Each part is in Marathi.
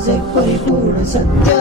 माझे परिपूर्ण सत्य.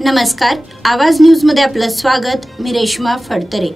नमस्कार. आवाज न्यूजमध्ये आपलं स्वागत. मी रेश्मा फडतरे.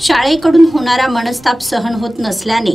शाळेकडून होणारा मनस्ताप सहन होत नसल्याने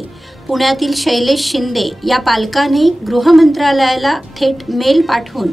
पुण्यातील शैलेश शिंदे या पालकाने गृहमंत्रालयाला थेट मेल पाठवून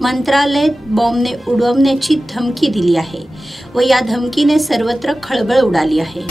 मंत्रालय बॉम्बने उडवण्याची धमकी दिली आहे व या धमकीने सर्वत्र खळबळ उडाली आहे.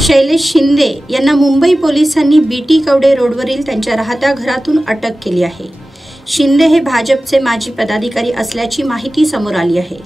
शैलेश शिंदे यांना मुंबई पोलिसांनी बीटी कवडे रोडवरील त्यांच्या राहत्या घरातून अटक केली आहे. शिंदे हे भाजपचे माजी पदाधिकारी असल्याची माहिती समोर आली आहे.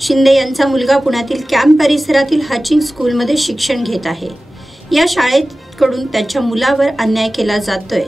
शिंदे यांचा मुलगा पुण्यातील कॅम्प परिसरातील हचिंग स्कूलमध्ये शिक्षण घेत आहे. या शाळेकडून त्यांच्या मुलावर अन्याय केला जातोय.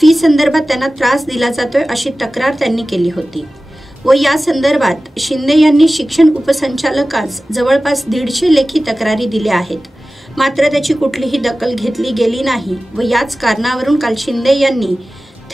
फी संदर्भात त्यांना त्रास दिला जातोय अशी तक्रार त्यांनी केली होती. व या संदर्भात शिंदे यांनी शिक्षण उपसंचालकास जवळपास दीडशे लेखी तक्रारी दिल्या आहेत. मात्र त्याची कुठलीही दखल घेतली गेली नाही व याच कारणावरून काल शिंदे यांनी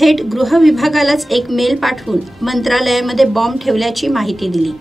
थेट गृह विभागालाच एक मेल पाठवून मंत्रालयामध्ये बॉम्ब ठेवल्याची माहिती दिली.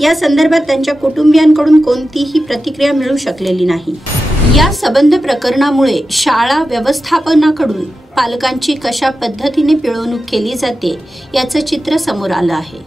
या संदर्भात त्यांच्या कुटुंबियांकडून कोणतीही प्रतिक्रिया मिळू शकलेली नाही. या सबंध प्रकरणामुळे शाळा व्यवस्थापनाकडून पालकांची कशा पद्धतीने पिळवणूक केली जाते याचं चित्र समोर आलं आहे.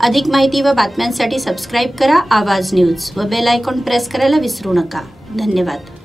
अधिक माहिती व बातम्यांसाठी सबस्क्राईब करा आवाज न्यूज व बेल आयकॉन प्रेस करायला विसरू नका. धन्यवाद.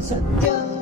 Let's go.